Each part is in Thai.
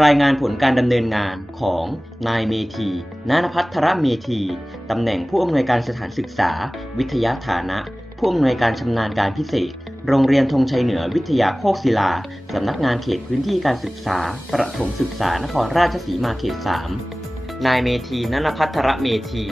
รายงานผลการดำเนินงานของนายเมธี นานพัทรเมธี ตำแหน่งผู้อำนวยการสถานศึกษา วิทยาฐานะ ผู้อำนวยการชำนาญการพิเศษ โรงเรียนธงชัยเหนือวิทยาโคกศิลา สำนักงานเขตพื้นที่การศึกษา ประถมศึกษานครราชสีมาเขต 3 นายเมธีนันพัทรเมธี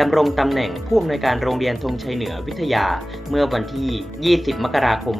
ดำรงตำแหน่งผู้อำนวยการโรงเรียนธงชัยเหนือวิทยา เมื่อวันที่ 20 มกราคม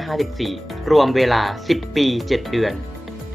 2554 รวมเวลา 10 ปี 7 เดือน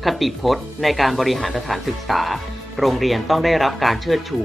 คติพจน์ ในการบริหารสถานศึกษา โรงเรียนต้องได้รับการเชิดชู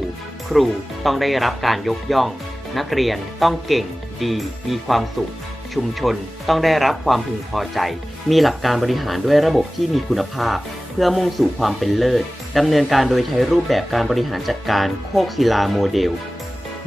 ครูต้องได้รับการยกย่อง นักเรียนต้องเก่ง ดี มีความสุข ชุมชนต้องได้รับความพึงพอใจ มีหลักการบริหารด้วยระบบที่มีคุณภาพ เพื่อมุ่งสู่ความเป็นเลิศดำเนินการโดยใช้รูปแบบการบริหารจัดการโคกศิลาโมเดล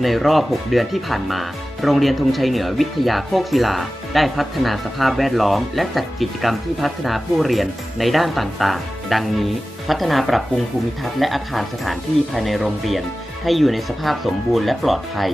ในรอบ 6 เดือนที่ผ่านมา โรงเรียนธงชัยเหนือวิทยาโคกศิลา ได้พัฒนาสภาพแวดล้อม และจัดกิจกรรมที่พัฒนาผู้เรียนในด้านต่างๆ ดังนี้พัฒนาปรับปรุงภูมิทัศน์และอาคารสถานที่ภายในโรงเรียน ให้อยู่ในสภาพสมบูรณ์และปลอดภัย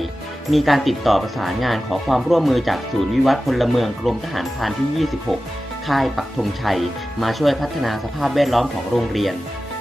มีการติดต่อประสานงานขอความร่วมมือจากศูนย์วิวัฒน์พลเมืองกรมทหารพรานที่ 26 ค่ายปักธงชัย มาช่วยพัฒนาสภาพแวดล้อมของโรงเรียน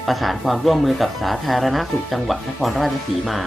ประสานความร่วมมือกับสาธารณสุขจังหวัดนครราชสีมา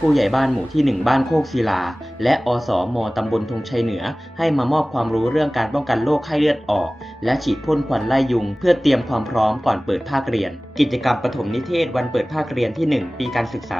ผู้ใหญ่บ้านหมู่ที่ 1 บ้านโคกศิลา และอสมตำบลธงชัยเหนือ ให้มามอบความรู้เรื่องการป้องกันโรคไข้เลือดออก และฉีดพ่นควันไล่ยุง เพื่อเตรียมความพร้อมก่อนเปิดภาคเรียน กิจกรรมปฐมนิเทศวันเปิดภาคเรียนที่ 1 ปีการศึกษา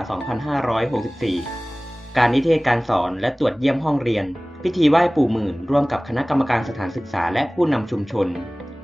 2564 การนิเทศการสอนและตรวจเยี่ยมห้องเรียน พิธีไหว้ปู่หมื่น ร่วมกับคณะกรรมการสถานศึกษาและผู้นำชุมชน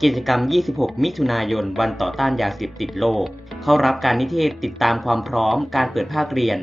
กิจกรรม 26 มิถุนายน วันต่อต้านยาเสพติดโลก เข้ารับการนิเทศติดตามความพร้อมการเปิดภาคเรียน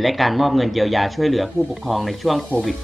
และการมอบเงินเยียวยาช่วยเหลือผู้ปกครองในช่วงโควิด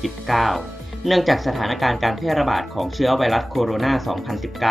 -19 เนื่องจากสถานการณ์การแพร่ระบาดของเชื้อไวรัสโคโรน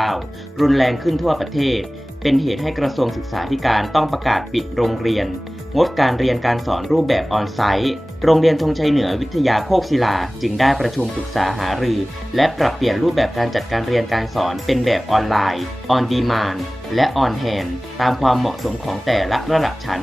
า 2019 รุนแรงขึ้นทั่วประเทศ เป็นเหตุให้กระทรวงศึกษาธิการต้องประกาศปิดโรงเรียน งดการเรียนการสอนรูปแบบออนไซต์โรงเรียนธงชัยเหนือวิทยาโคกศิลา จึงได้ประชุมปรึกษาหารือ และปรับเปลี่ยนรูปแบบการจัดการเรียนการสอนเป็นแบบออนไลน์ ออนดีมานและออนแฮนตามความเหมาะสมของแต่ละระดับชั้น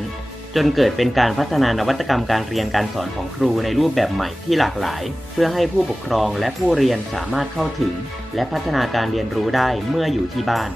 จนเกิดเป็นการพัฒนานวัตกรรมการเรียนการสอนของครูในรูปแบบใหม่ที่หลากหลาย เพื่อให้ผู้ปกครองและผู้เรียนสามารถเข้าถึง และพัฒนาการเรียนรู้ได้เมื่ออยู่ที่บ้าน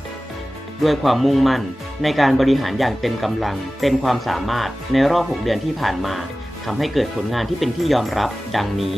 ด้วยความมุ่งมั่น ในการบริหารอย่างเต็มกำลัง เต็มความสามารถในรอบ 6 เดือนที่ผ่านมาทำให้เกิดผลงานที่เป็นที่ยอมรับ ดังนี้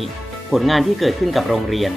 ผลงานที่เกิดขึ้นกับโรงเรียน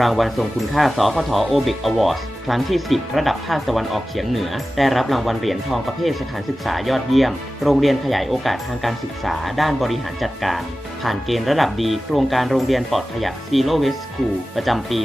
รางวัลทรงคุณค่าสพทโอเบกอวอร์ดครั้งที่ 10 ระดับภาคตะวันออกเฉียงเหนือ ได้รับรางวัลเหรียญทองประเภทสถานศึกษายอดเยี่ยม โรงเรียนขยายโอกาสทางการศึกษา ด้านบริหารจัดการ ผ่านเกณฑ์ระดับดี โครงการโรงเรียนปลอดขยะ Zero Waste School ประจำปี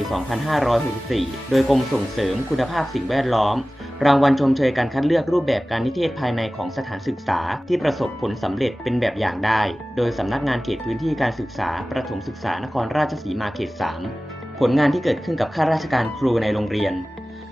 2564 โดยกรมส่งเสริมคุณภาพสิ่งแวดล้อมรางวัลชมเชยการคัดเลือกรูปแบบการนิเทศภายในของสถานศึกษา ที่ประสบผลสำเร็จเป็นแบบอย่างได้ โดยสำนักงานเขตพื้นที่การศึกษา ประถมศึกษานครราชสีมาเขต 3 ผลงานที่เกิดขึ้นกับข้าราชการครูในโรงเรียน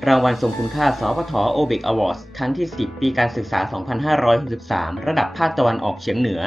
รางวัลทรงคุณค่าสพทโอเบกอวอร์ดครั้งที่ 10 ปีการศึกษา 2563 ระดับภาคตะวันออกเฉียงเหนือ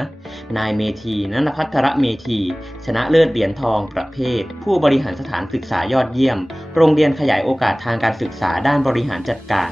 นายเมธีนันพัทรเมธี ชนะเลิศเหรียญทองประเภท ผู้บริหารสถานศึกษายอดเยี่ยม โรงเรียนขยายโอกาสทางการศึกษาด้านบริหารจัดการ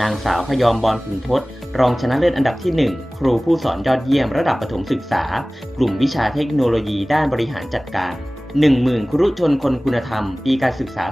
นางสาวพยอมบอลขุนทศรองชนะเลิศอันดับที่ 1 ครูผู้สอนยอดเยี่ยม ระดับประถมศึกษา กลุ่มวิชาเทคโนโลยีด้านบริหารจัดการ 10,000 ครุชนคนคุณธรรม ปีการศึกษา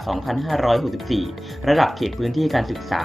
2564 ระดับเขตพื้นที่การศึกษา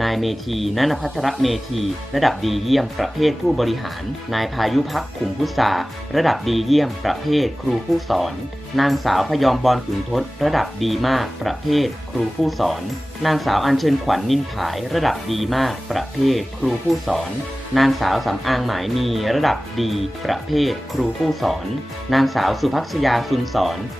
นายเมธีนันพัทรเมธี ระดับดีเยี่ยมประเภทผู้บริหาร นายพายุพักขุมพุษาระดับดีเยี่ยมประเภทครูผู้สอน นางสาวพยอมบอลขุนทศระดับดีมาก ประเภท ครูผู้สอน นางสาวอัญเชิญขวัญนินผาย ระดับดีมาก ประเภท ครูผู้สอน นางสาวสำอางหมายมีระดับดี ประเภท ครูผู้สอน นางสาวสุภักษยาซุนสอน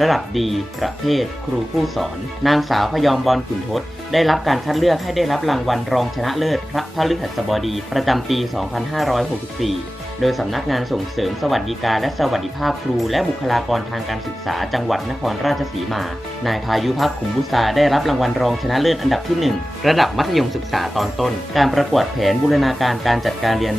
ระดับดี ประเภท ครูผู้สอน นางสาวพยอมบอลขุนทศได้รับการคัดเลือกให้ได้รับรางวัลรองชนะเลิศพระพฤหัสบดีประจำปี 2564 โดยสำนักงานส่งเสริมสวัสดิการและสวัสดิภาพครูและบุคลากรทางการศึกษาจังหวัดนครราชสีมา นายพายุพักขุมบุษาได้รับรางวัลรองชนะเลิศอันดับที่ 1 ระดับมัธยมศึกษาตอนต้น การประกวดแผนบูรณาการการจัดการเรียน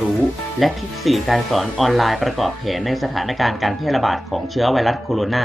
รู้ และคิดสื่อการสอนออนไลน์ประกอบแผนในสถานการณ์การแพร่ระบาดของเชื้อไวรัสโคโรนา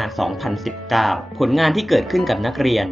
2019 ผลงานที่เกิดขึ้นกับนักเรียน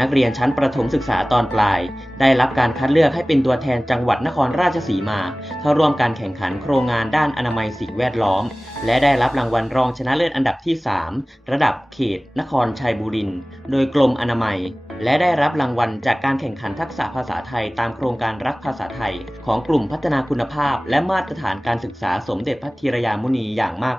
นักเรียนชั้นประถมศึกษาตอนปลาย ได้รับการคัดเลือกให้เป็นตัวแทนจังหวัดนครราชสีมา เข้าร่วมการแข่งขันโครงงานด้านอนามัยสิ่งแวดล้อม และได้รับรางวัลรองชนะเลิศอันดับที่ 3 ระดับเขต นครชัยบุรีโดยกรมอนามัย และได้รับรางวัลจากการแข่งขันทักษะภาษาไทย ตามโครงการรักภาษาไทย ของกลุ่มพัฒนาคุณภาพ และมาตรฐานการศึกษาสมเด็จพระธีรยามุนีอย่างมาก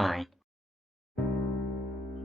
มาย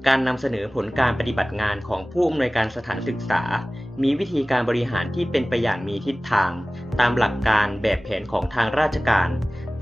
การนำเสนอผลการปฏิบัติงานของผู้อำนวยการสถานศึกษา มีวิธีการบริหารที่เป็นไปอย่างมีทิศทาง ตามหลักการแบบแผนของทางราชการ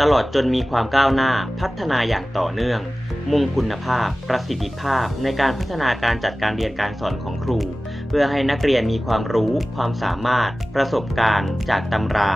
ตลอดจนมีความก้าวหน้าพัฒนาอย่างต่อเนื่อง มุ่งคุณภาพ ประสิทธิภาพ ในการพัฒนาการจัดการเรียนการสอนของครู เพื่อให้นักเรียนมีความรู้ ความสามารถ ประสบการณ์ จากตำรา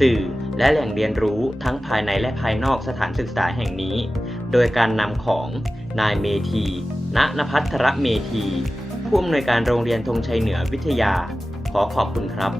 สื่อ และแหล่งเรียนรู้ทั้งภายในและภายนอกสถานศึกษาแห่งนี้ โดยการนำของนายเมธี ณนภัทรเมธี ผู้อำนวยการโรงเรียนธงชัยเหนือวิทยา ขอขอบคุณครับ